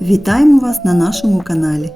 Вітаємо вас на нашому каналі.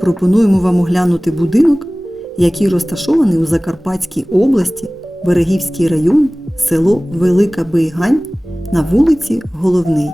Пропонуємо вам оглянути будинок, який розташований у Закарпатській області, Берегівський район, село Велика Бейгань на вулиці Головний.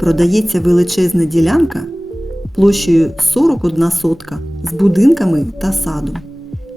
Продається величезна ділянка площею 41 сотка з будинками та садом.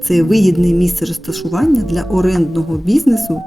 Це вигідне місце розташування для орендного бізнесу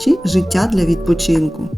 чи життя для відпочинку.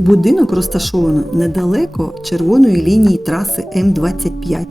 Будинок розташовано недалеко червоної лінії траси М25.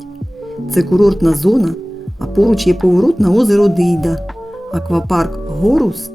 Це курортна зона, а поруч є поворот на озеро Дейда, аквапарк Горус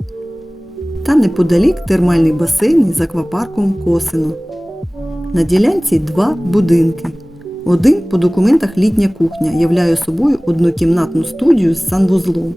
та неподалік термальний басейн з аквапарком Косино. На ділянці два будинки. Один по документах літня кухня являє собою однокімнатну студію з санвузлом.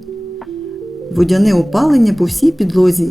Водяне опалення по всій підлозі.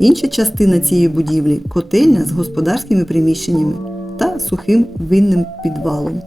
Інша частина цієї будівлі котельня з господарськими приміщеннями та сухим винним підвалом.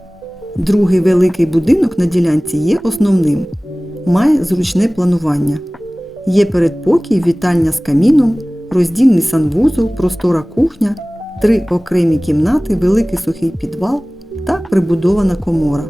Другий великий будинок на ділянці є основним. Має зручне планування. Є передпокій, вітальня з каміном, роздільний санвузол, простора кухня, три окремі кімнати, великий сухий підвал та прибудована комора.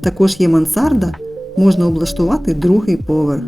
Також є мансарда, можна облаштувати другий поверх.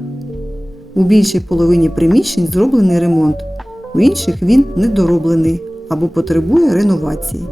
У більшій половині приміщень зроблений ремонт, у інших він недороблений або потребує реновації.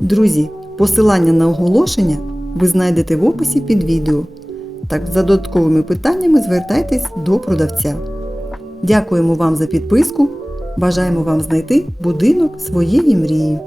Друзі, посилання на оголошення ви знайдете в описі під відео. Так, за додатковими питаннями звертайтесь до продавця. Дякуємо вам за підписку. Бажаємо вам знайти будинок своєї мрії.